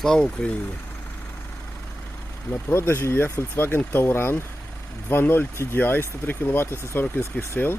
Слава Україні! На продажі є Volkswagen Tauran 2.0 TDI 103 кВт 140 кінських сил.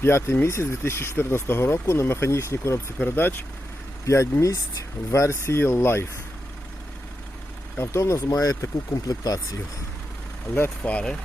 П'ятий місяць 2014 року на механічній коробці передач 5 місць версії Life. Авто в нас має таку комплектацію. LED фари,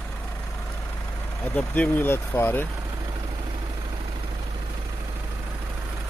адаптивні LED фари,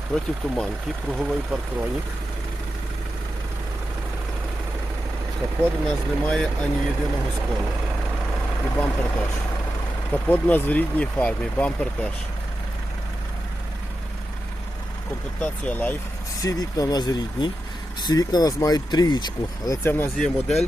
проти туманки, круговий парктронік. Капот у нас немає ані єдиного сколу. І бампер теж. Капот у нас в рідній фарбі, бампер теж. Комплектація Life. Всі вікна у нас рідні. Всі вікна у нас мають трієчку, але це в нас є модель.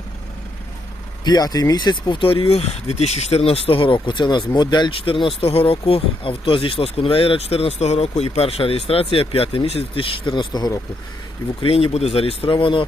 П'ятий місяць, повторюю, 2014 року. Це у нас модель 2014 року, авто зійшло з конвейера 2014 року і перша реєстрація п'ятий місяць 2014 року. І в Україні буде зареєстровано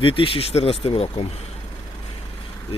2014 роком. І,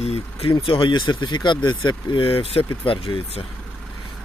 і крім цього є сертифікат, де це е, все підтверджується.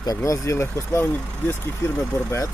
Так, у нас є легкосплавні диски фірми Борбет.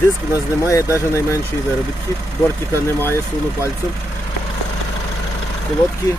Диск у нас немає навіть найменшої виробітки, бортика немає, суну пальцем. Колодки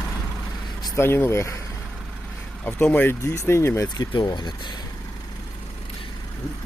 в стані нових. Авто має дійсний німецький теогляд.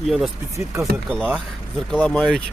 Є у нас підсвітка в зеркалах. Зеркала мають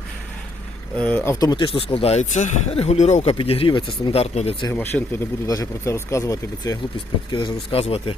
автоматично складаються. Регулювання підігріву це стандартно для цих машин, то не буду навіть про це розказувати, бо це є глупість про таке розказувати.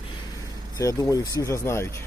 Це я думаю всі вже знають.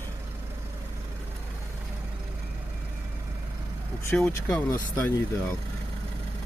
Обшивочка у нас в стані ідеал.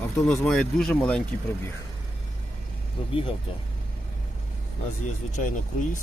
Авто у нас має дуже маленький пробіг. Пробіг авто. У нас є, звичайно, круїз.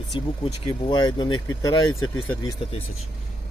І ці буквочки бувають на них підтираються після 200 тисяч.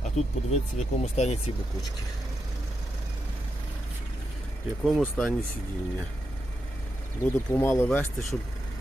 А тут подивитися, в якому стані ці буквочки. В якому стані сидіння. Буду помало вести, щоб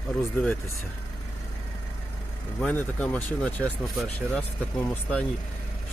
роздивитися. У мене така машина, чесно, перший раз в такому стані,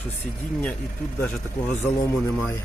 що сидіння і тут навіть такого залому немає.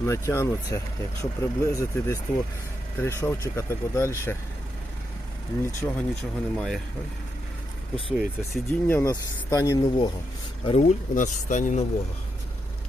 Натягнуться. Якщо приблизити десь то три шовчика та далі, нічого, нічого немає. Кусується. Сидіння у нас в стані нового. Руль у нас в стані нового.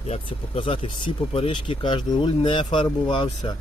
Як це показати? Всі поперечки, кожен руль не фарбувався.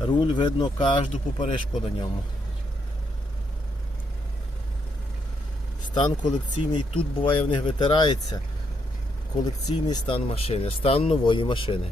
Руль видно кожну поперечку на ньому. Стан колекційний тут буває в них витирається. Колекційний стан машини, стан нової машини.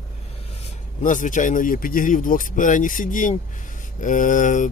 У нас, звичайно, є підігрів двох передніх сидінь, е-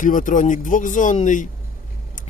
кліматронік двохзонний,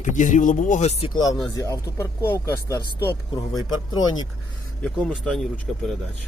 підігрів лобового стекла, у нас є автопарковка, старт-стоп, круговий парктронік, в якому стані ручка передач.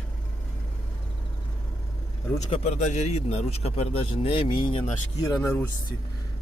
Ручка передач рідна, ручка передач не міняна, шкіра на ручці,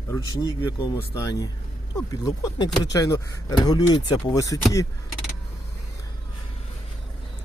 ручник в якому стані. Ну, підлокотник, звичайно, регулюється по висоті.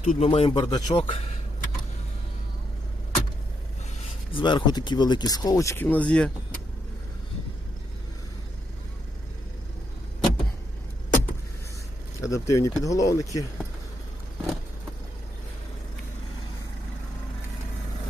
Тут ми маємо бардачок. Зверху такі великі сховочки в нас є. Адаптивні підголовники.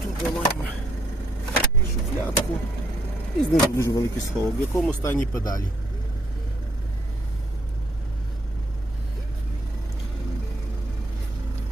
Тут ми маємо шуфлятку і знизу дуже великий сховок, в якому стані педалі.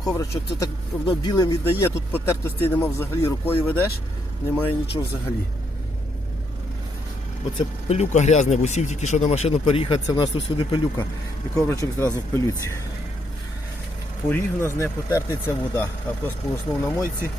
Ковричок, це так воно білим віддає, тут потертостей нема взагалі, рукою ведеш, немає нічого взагалі. Бо це пилюка грязна, бо сів тільки що на машину переїхати, це в нас тут всюди пилюка. І ковричок зразу в пилюці. Поріг у нас не потертий, це вода. Авто сполоснув на мойці,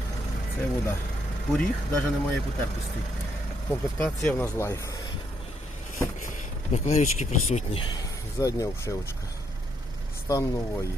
це вода. Поріг навіть немає потертостей. Комплектація в нас лайф. Наклеючки присутні. Задня обшивочка. Стан нової.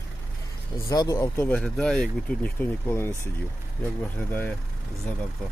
Ззаду авто виглядає, якби тут ніхто ніколи не сидів. Як виглядає ззаду авто.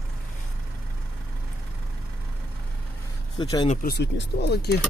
Звичайно, присутні столики.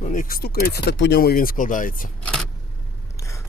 На них стукається, так по ньому він складається.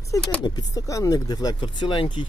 Звичайно, підстаканник, дефлектор ціленький.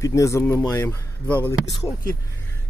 Під низом ми маємо два великі сховки.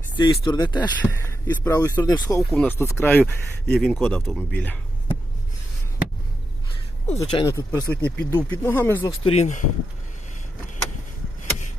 З цієї сторони теж. І з правої сторони в сховку у нас тут з краю є він-код автомобіля. Ну, звичайно, тут присутній піддув під ногами з двох сторін.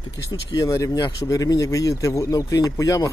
Такі штучки є на рівнях, щоб ремінь, як ви їдете на Україні по ямах,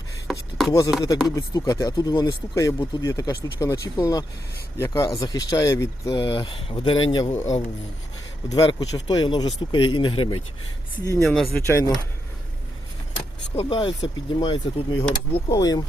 то вас завжди так любить стукати. А тут воно не стукає, бо тут є така штучка начіплена, яка захищає від е, вдарення в, е, в дверку чи в то, і воно вже стукає і не гримить. Сидіння в нас, звичайно, складається, піднімається, тут ми його розблоковуємо.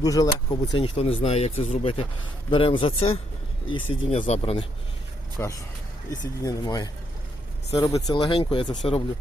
Дуже легко, бо це ніхто не знає, як це зробити. Беремо за це і сидіння забране. І сидіння немає. Все робиться легенько, я це все роблю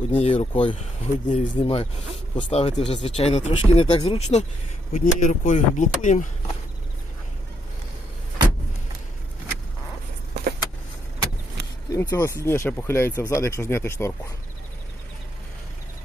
однією рукою. Однією знімаю. Поставити вже, звичайно, трошки не так зручно. Однією рукою блокуємо. Крім цього, сидіння ще похиляється взад, якщо зняти шторку.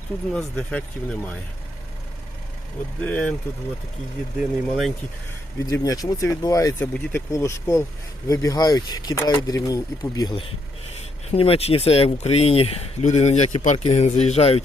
Тут у нас дефектів немає. Один, тут от такий єдиний маленький від рівня. Чому це відбувається? Бо діти коло школ вибігають, кидають рівні і побігли. В Німеччині все як в Україні. Люди на ніякі паркінги не заїжджають,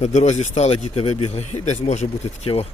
на дорозі встали, діти вибігли. І десь може бути таке о,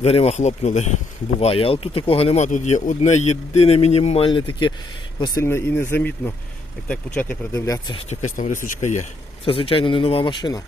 дверима хлопнули, буває. Але тут такого нема, тут є одне єдине мінімальне таке посильне і незамітно. Як так почати придивлятися, що якась там рисочка є. Це, звичайно, не нова машина.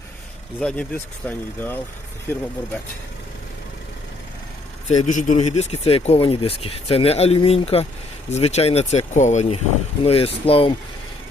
Задній диск в стані ідеал. Це фірма Борбет. Це є дуже дорогі диски, це є ковані диски. Це не алюмінька, звичайно, це ковані. Воно є сплавом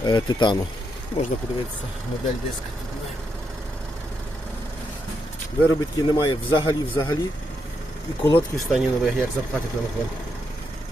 е, титану. Можна подивитися модель диска. Виробітки немає взагалі взагалі. І колодки в стані нових, як запхати телефон.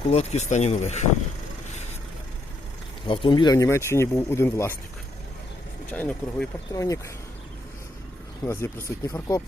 Колодки в стані нових. В автомобіля в Німеччині був один власник. Звичайно, круговий парктронік. У нас є присутній фаркоп.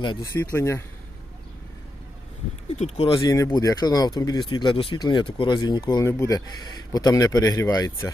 LED освітлення. І тут корозії не буде. Якщо на автомобілі стоїть LED освітлення, то корозії ніколи не буде, бо там не перегрівається.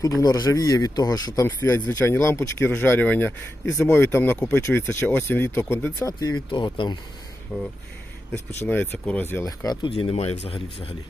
Тут воно ржавіє від того, що там стоять звичайні лампочки розжарювання, і зимою там накопичується чи осінь літо конденсат, і від того там десь починається корозія легка, а тут її немає взагалі взагалі.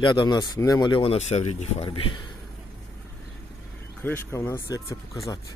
Ляда в нас не мальована вся в рідній фарбі. Кришка в нас, як це показати,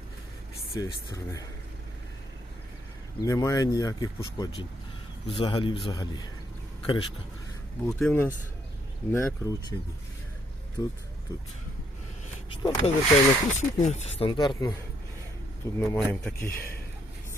з цієї сторони. Немає ніяких пошкоджень. Взагалі, взагалі. Кришка. Болти в нас не кручені. Тут, тут. Шторка, звичайно, присутня, це стандартно. Тут ми маємо такий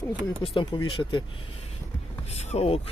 сумку якусь там повішати. Сховок.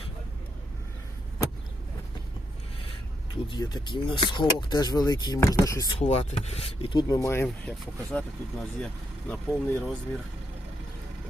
Тут є такий у нас сховок теж великий, можна щось сховати. І тут ми маємо, як показати, тут у нас є на повний розмір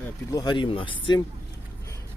е, підлога рівна. З цим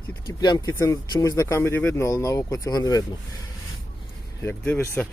ті такі плямки це чомусь на камері видно, але на око цього не видно. Як дивишся,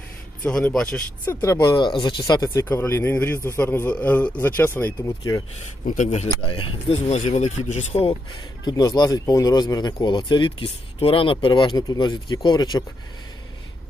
цього не бачиш. Це треба зачесати цей ковролін. Він в різну сторону е, зачесаний, тому таки він так виглядає. Знизу у нас є великий дуже сховок, тут у нас лазить повнорозмірне коло. Це рідкість турана, переважно тут у нас є такий ковричок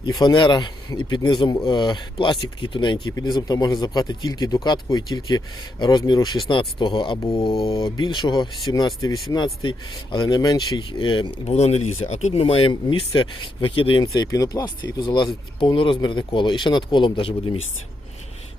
і фанера, і під низом е, пластик такий тоненький. Під низом там можна запхати тільки докатку і тільки розміру 16-го або більшого, 17-18, але не менший, е, бо воно не лізе. А тут ми маємо місце, викидаємо цей пінопласт, і тут залазить повнорозмірне коло. І ще над колом навіть буде місце.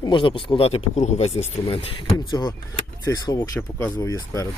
І можна поскладати по кругу весь інструмент. Крім цього, цей сховок ще показував є спереду.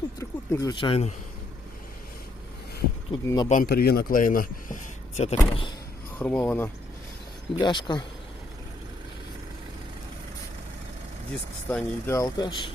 Тут трикутник, звичайно. Тут на бампері є наклеєна ця така хромована бляшка. Диск в стані ідеал теж.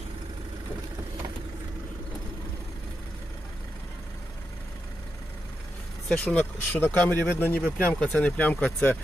Це, що на, що на камері видно ніби плямка, це не плямка, це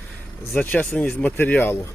зачесаність матеріалу.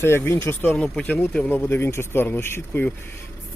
Це як в іншу сторону потягнути, воно буде в іншу сторону щіткою,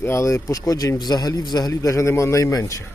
але пошкоджень взагалі взагалі навіть немає найменших.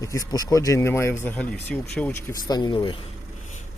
Якісь пошкоджень немає взагалі. Всі обшивочки в стані нових.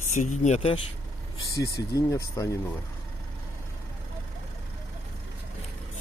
Сидіння теж, всі сидіння в стані нових.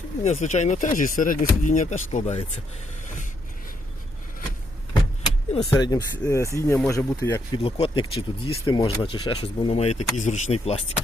Сидіння, звичайно, теж і середнє сидіння теж складається. І на середньому е, сидіння може бути як підлокотник, чи тут їсти можна, чи ще щось, бо воно має такий зручний пластик.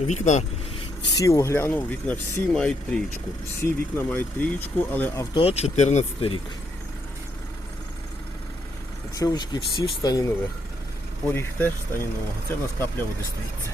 Вікна всі оглянув, вікна всі мають трієчку. Всі вікна мають трієчку, але авто 14 рік. Обшивочки всі в стані нових. Поріг теж в стані нового. Це в нас капля води стоїть.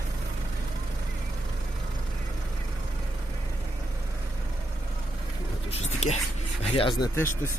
Тут щось таке грязне теж хтось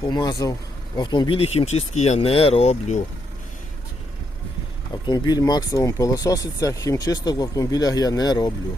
помазав. В автомобілі хімчистки я не роблю. Автомобіль максимум пилососиться, хімчисток в автомобілях я не роблю.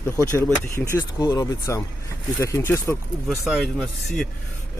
Хто хоче робити хімчистку, робить сам. Після хімчисток обвисають у нас всі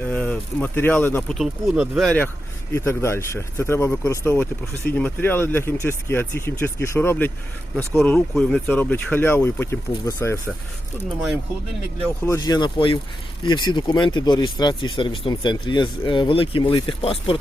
е, матеріали на потолку, на дверях, і так далі. Це треба використовувати професійні матеріали для хімчистки, а ці хімчистки, що роблять на скору руку, і вони це роблять халяву, і потім повисає все. Тут ми маємо холодильник для охолодження напоїв. Є всі документи до реєстрації в сервісному центрі. Є е, великий малий техпаспорт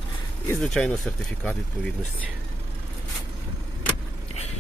і, звичайно, сертифікат відповідності.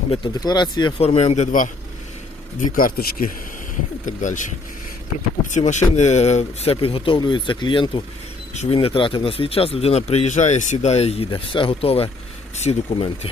Митна декларація форми МД2, дві карточки і так далі. При покупці машини е, все підготовлюється клієнту, щоб він не тратив на свій час. Людина приїжджає, сідає, їде. Все готове, всі документи.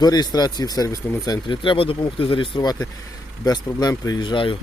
До реєстрації в сервісному центрі. Треба допомогти зареєструвати без проблем. Приїжджаю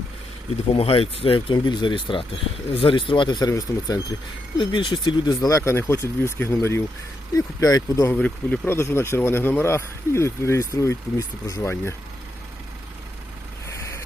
і допомагаю цей автомобіль зареєструвати. Зареєструвати в сервісному центрі. Але в більшості люди здалека не хочуть львівських номерів і купляють по договорі купівлі-продажу на червоних номерах і реєструють по місцю проживання.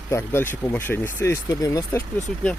Так, далі по машині. З цієї сторони в нас теж присутня.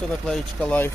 Це наклеїчка Life.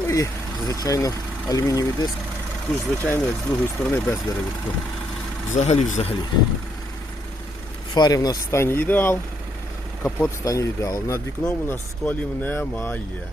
Ну і, звичайно, алюмінієвий диск. Тут, звичайно, як з другої сторони без виробітку. Взагалі, взагалі. Фари в нас в стані ідеал, капот в стані ідеал. Над вікном у нас сколів немає.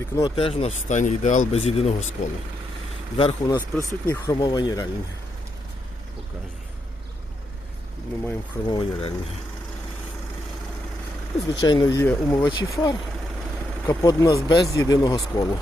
Вікно теж у нас в стані ідеал без єдиного сколу. Зверху у нас присутні хромовані рельні. Покажу. Ми маємо хромовані рельні. Звичайно, є умивачі фар. Капот у нас без єдиного сколу.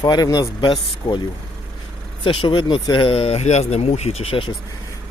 Фари в нас без сколів. Це, що видно, це грязне мухи чи ще щось.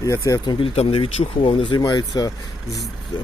Я цей автомобіль там не відчухував, вони займаються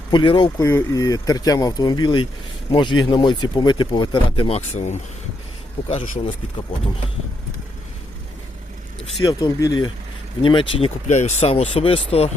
поліровкою і тертям автомобілей. Можу їх на мойці помити, повитирати максимум. Покажу, що у нас під капотом. Всі автомобілі в Німеччині купляю сам особисто.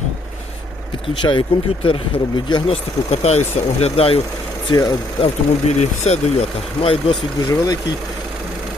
Підключаю комп'ютер, роблю діагностику, катаюся, оглядаю ці автомобілі. Все Toyota. Маю досвід дуже великий,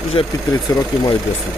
вже під 30 років маю досвід.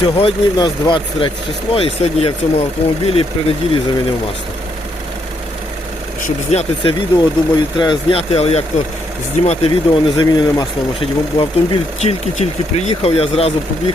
Сьогодні в нас 23 число і сьогодні я в цьому автомобілі при неділі замінив масло. Щоб зняти це відео, думаю, треба зняти, але як то знімати відео не замінене масло в машині. Бо автомобіль тільки-тільки приїхав, я зразу побіг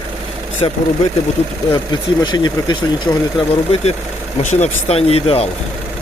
все поробити, бо тут е, при цій машині практично нічого не треба робити. Машина в стані ідеал.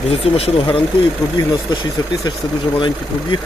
Бо за цю машину гарантую пробіг на 160 тисяч, це дуже маленький пробіг.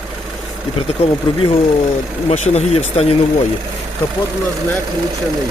І при такому пробігу машина є в стані нової. Капот у нас не кручений.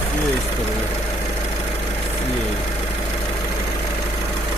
З цієї сторони. З цієї.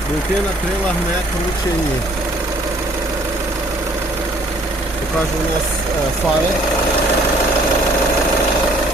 Болти на крилах не кручені. Покажу у нас е, фари.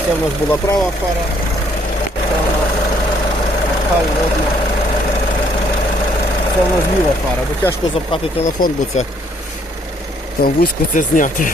Це в нас була права фара. Це у нас ліва фара, бо тяжко запхати телефон, бо це там вузько це зняти.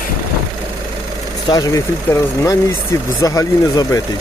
Стажевий фільтр на місці взагалі не забитий.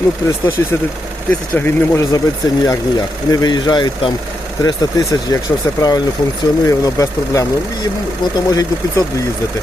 Ну, при 160 тисячах він не може забитися ніяк ніяк. Вони виїжджають там 300 тисяч, якщо все правильно функціонує, воно без проблем. Ну, і воно може й до 500 доїздити.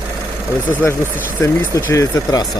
Але це в залежності, чи це місто, чи це траса.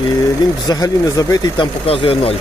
І він взагалі не забитий, там показує 0.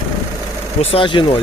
По сажі 0.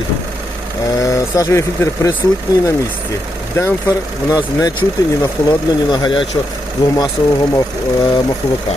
Е, Сажовий фільтр присутній на місці. Демпфер в нас не чути ні на холодно, ні на гарячо двомасового е, маховика.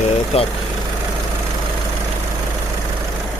Е, Так.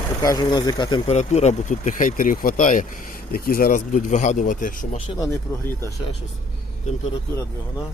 Покажу у нас яка температура, бо тут хейтерів вистачає, які зараз будуть вигадувати, що машина не прогріта, ще щось. Температура двигуна.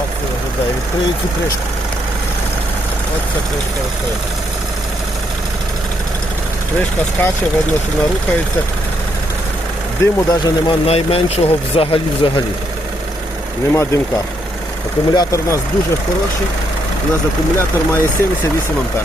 Так це виглядає. Відкрию цю кришку. Ось ця кришка розкрита. Кришка скаче, видно, що вона рухається. Диму навіть нема найменшого взагалі взагалі. Нема димка. Акумулятор у нас дуже хороший. У нас акумулятор має 78 ампер.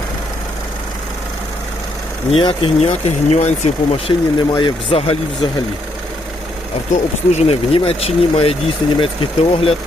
Ніяких ніяких нюансів по машині немає взагалі взагалі. Авто обслужене в Німеччині, має дійсний німецький теогляд.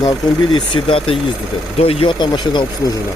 На автомобілі сідати їздити. До Йота машина обслужена.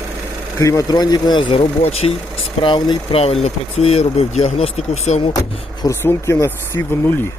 Кліматронік у нас робочий, справний, правильно працює, робив діагностику всьому. Форсунки у нас всі в нулі.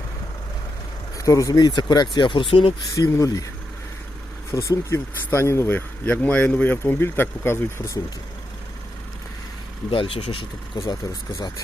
Хто розуміє, це корекція форсунок, всі в нулі. Форсунки в стані нових. Як має новий автомобіль, так показують форсунки. Далі, що, що тут показати, розказати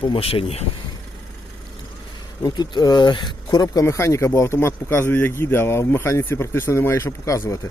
по машині. Ну, тут е, коробка механіка, бо автомат показує, як їде, а в механіці практично немає що показувати.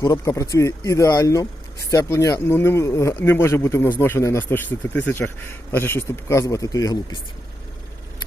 Коробка працює ідеально, сцеплення ну, не, не може бути воно зношене на 160 тисячах, навіть щось тут показувати, то є глупість.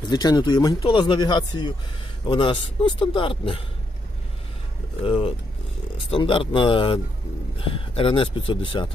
Звичайно, тут є магнітола з навігацією, вона ж ну, стандартна. Е, Стандартна РНС 510.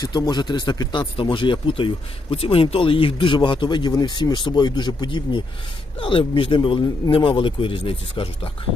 Чи то може 315, то може я путаю. Бо ці магнітоли, їх дуже багато видів, вони всі між собою дуже подібні, але між ними нема великої різниці, скажу так.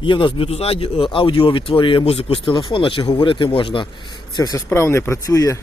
Є в нас Bluetooth аудіо, аудіо відтворює музику з телефона, чи говорити можна. Це все справне, працює.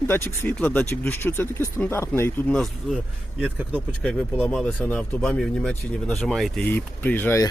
Датчик світла, датчик дощу це таке стандартне. І тут у нас е, є така кнопочка, як ви поламалися на автобамі в Німеччині, ви нажимаєте і приїжджає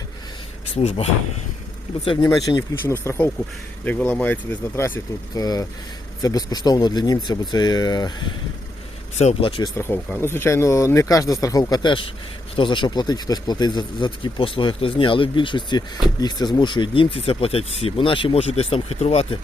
служба. Бо це в Німеччині включено в страховку. Як ви ламаєте десь на трасі, тут е, це безкоштовно для німця, бо це е, все оплачує страховка. Ну, звичайно, не кожна страховка теж, хто за що платить, хтось платить за, за такі послуги, хтось ні, але в більшості їх це змушують. Німці це платять всі. Бо наші можуть десь там хитрувати,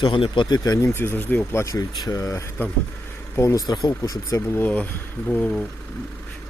цього не платити, а німці завжди оплачують е, там повну страховку, щоб це було. Бо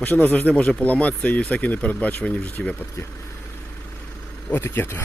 машина завжди може поламатися і всякі непередбачувані в житті випадки. Отаке то.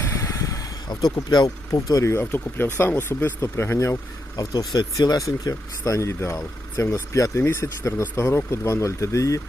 Авто купляв, повторюю, авто купляв сам, особисто приганяв. Авто все цілесеньке, в стані ідеал. Це в нас п'ятий місяць 2014 року, 2.0 TDI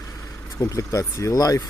в комплектації Life.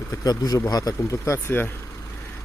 І така дуже багата комплектація.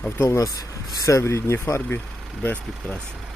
Авто в нас все в рідній фарбі, без підкрасів.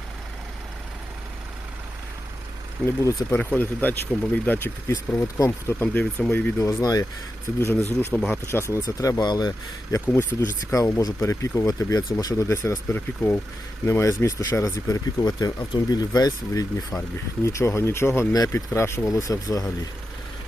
Не буду це переходити датчиком, бо мій датчик такий з проводком. Хто там дивиться мої відео, знає. Це дуже незручно, багато часу на це треба, але як комусь це дуже цікаво, можу перепікувати, бо я цю машину 10 разів перепікував. Немає змісту ще раз її перепікувати. Автомобіль весь в рідній фарбі. Нічого, нічого не підкрашувалося взагалі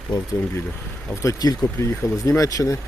по автомобілю. Авто тільки приїхало з Німеччини.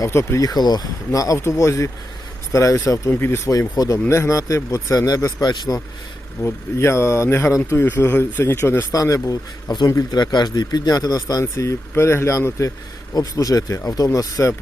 Авто приїхало на автовозі. Стараюся автомобілі своїм ходом не гнати, бо це небезпечно. Бо я не гарантую, що це нічого не стане, бо автомобіль треба кожен підняти на станції, переглянути, обслужити. Авто в нас все е,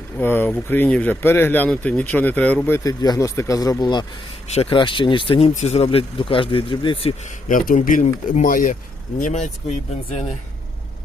в Україні вже переглянути, нічого не треба робити. Діагностика зроблена ще краще, ніж це німці зроблять до кожної дрібниці. І автомобіль має німецької бензини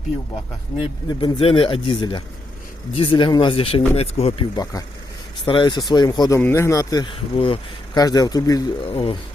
півбака. Не бензини, а дізеля. Дізеля в нас є ще німецького півбака. Стараюся своїм ходом не гнати, бо кожен автомобіль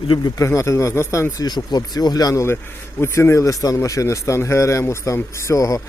люблю пригнати до нас на станції, щоб хлопці оглянули, оцінили стан машини, стан ГРМ, стан всього.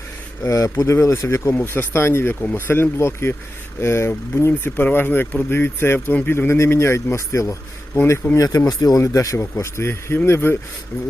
Е, Подивилися, в якому все стані, в якому сайлентблоки. Е, Бо німці переважно, як продають цей автомобіль, вони не міняють мастило. Бо в них поміняти мастило не дешево коштує. І вони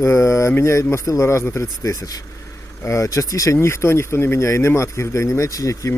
е, міняють мастило раз на 30 тисяч. Частіше ніхто ніхто не міняє. Нема таких людей в Німеччині, які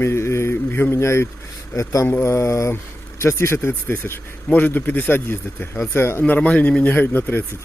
його міняють там частіше 30 тисяч. Можуть до 50 їздити, а це нормальні міняють на 30.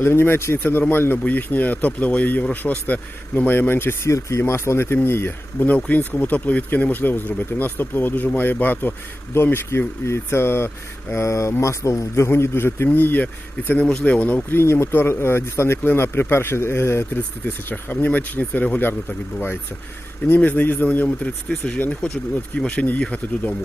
Але в Німеччині це нормально, бо їхнє топливо є Євро 6, ну, має менше сірки і масло не темніє. Бо на українському топливі таке неможливо зробити. У нас топливо дуже має багато домішків, і це е, масло в двигуні дуже темніє, і це неможливо. На Україні мотор е, дістане клина при перших е, 30 тисячах, а в Німеччині це регулярно так відбувається. І німець не їздив на ньому 30 тисяч, я не хочу на такій машині їхати додому.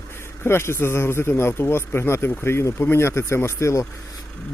Краще це загрузити на автовоз, пригнати в Україну, поміняти це мастило,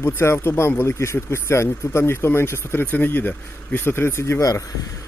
бо це автобам великі швидкостя. Тут там ніхто менше 130 не їде, від 130 і вверх.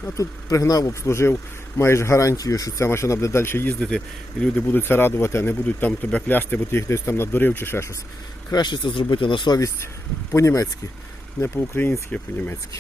А тут пригнав, обслужив, маєш гарантію, що ця машина буде далі їздити, і люди будуть це радувати, а не будуть там тебе клясти, бо ти їх десь там надурив чи ще щось. Краще це зробити на совість по-німецьки, не по-українськи, а по-німецьки.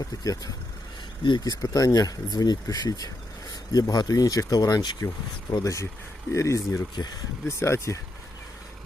Ось таке. то. Є якісь питання, дзвоніть, пишіть. Є багато інших товаранчиків в продажі. Є різні роки. 10,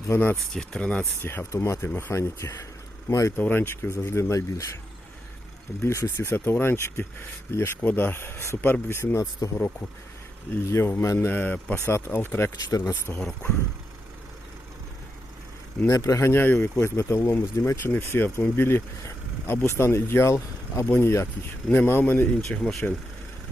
12, 13 автомати, механіки. Маю товаранчиків завжди найбільше. В більшості все товаранчики. Є шкода Superb 18 року. Є в мене Passat Alltrack 14 року. Не приганяю якогось металолому з Німеччини. Всі автомобілі або стан ідеал, або ніякий. Нема в мене інших машин.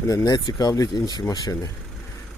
Мене не цікавлять інші машини.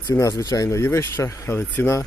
Ціна, звичайно, є вища, але ціна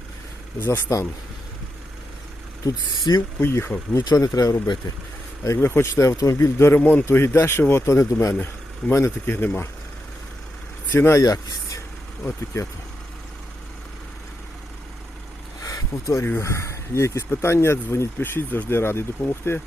за стан. Тут сів, поїхав, нічого не треба робити. А як ви хочете автомобіль до ремонту і дешево, то не до мене. У мене таких нема. Ціна, якість. От. Повторюю, є якісь питання, дзвоніть, пишіть, завжди радий допомогти.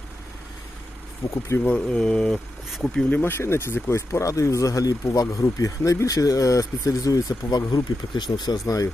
Е, в купівлі машини чи з якоюсь порадою взагалі по ВАК-групі. Найбільше е, спеціалізується по ВАК-групі, практично все знаю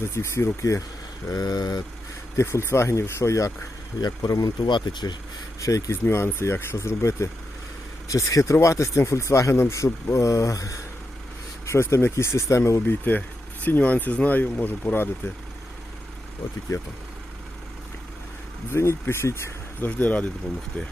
за ці всі роки е, тих Volkswagen, що як, як поремонтувати, чи ще якісь нюанси, як що зробити. Чи схитрувати з тим Volkswagen, щоб е, щось там, якісь системи обійти. Всі нюанси знаю, можу порадити. От таке то. Дзвоніть, пишіть, завжди радий допомогти.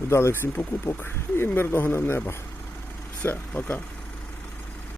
Удалих всім покупок і мирного нам неба. Все, пока.